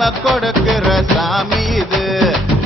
நாம கொடுக்கிற சாமி இது.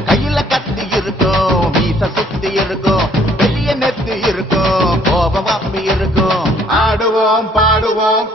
கையில கத்தி இருக்கும் மீச சுத்தி இருக்கும் பெரிய நெத்தி இருக்கும் கோபம் அப்பி இருக்கும். ஆடுவோம் பாடுவோம்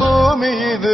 பூமி இது.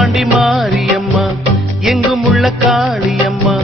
வீரபாண்டி மாரியம்மா எங்கும் உள்ள காளியம்மா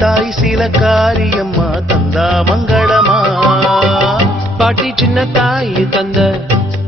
தாய் சில காரியம்மா தந்தா மங்களமா. பாட்டி சின்ன தாய் தந்த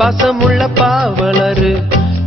பாசமுள்ள பாவலரு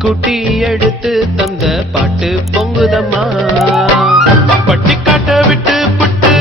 குட்டி எடுத்து தந்த பாட்டு பொங்குதம்மா. பட்டி காட்ட விட்டு புட்டு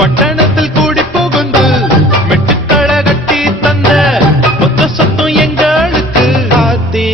பட்டணத்தில் கூடி புகுந்து மெட்டுக்கள கட்டி தந்த மொத்த சொத்தும் எங்களுக்கு. ஆத்தி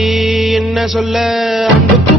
என்ன சொல்ல?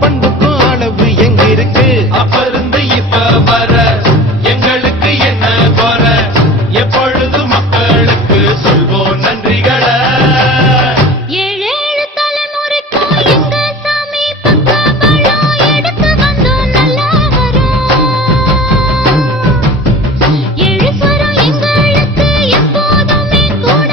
பண்புக்கும் அளவு எங்க இருக்கு அப்ப இருந்து இப்ப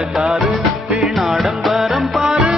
சொந்தக்காரு வீண் ஆடம்பரம் பாரு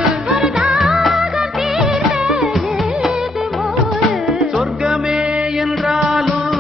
சொர்க்கமே என்றாலும்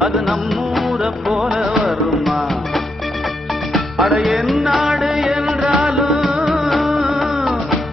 அது நம்மூர போல வருமா? அட என் நாடு என்றாலும்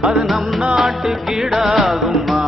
அது நம் நாட்டுக்கிடாகுமா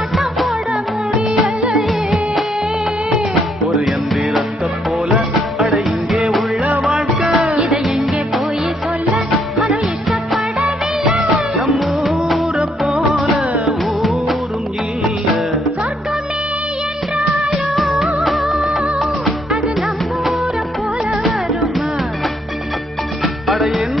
கடையின்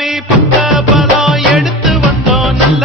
எல்லாமே பக்க பலம் எடுத்து வந்தோம். நல்ல